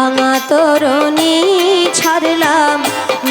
ভাঙা তরণী ছাড়লাম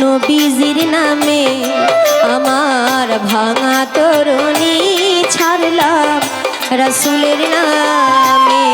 নবীজির নামে। আমার ভাঙা তরণী ছাড়লাম রসুলের নামে।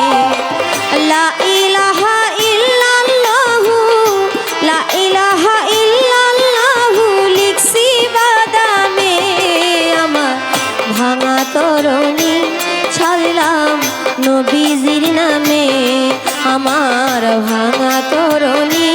আমার ভাঙা তরণী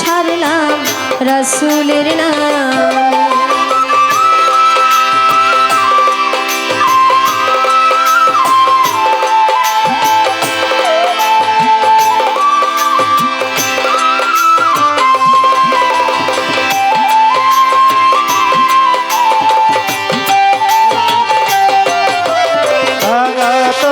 ছাড়লাম রসুলের নাম।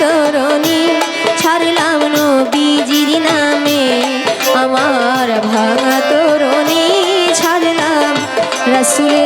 তরণী ছাড়লাম নবীজির নামে। আমার ভাঙা তরণী ছাড়লাম রাসুলের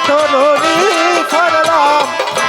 এত নদী ছাড়লাম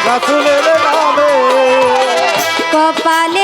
রাসুলের নামে। কপালে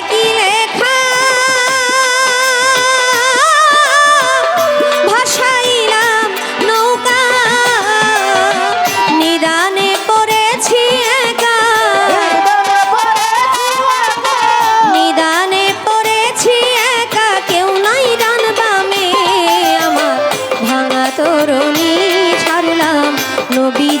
be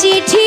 চিঠি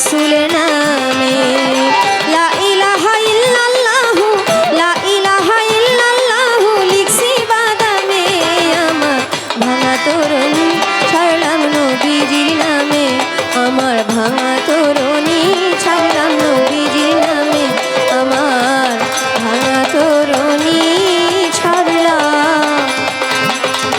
রসুল না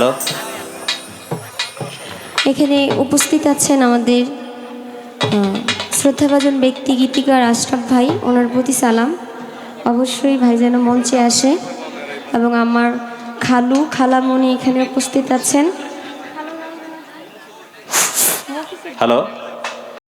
হ্যালো এখানে উপস্থিত আছেন আমাদের শ্রদ্ধাভাজন ব্যক্তি গীতিকার আশরাফ ভাই ওনার প্রতি সালাম। অবশ্যই ভাই যেন মঞ্চে আসে এবং আমার খালু খালামণি এখানে উপস্থিত আছেন। হ্যালো।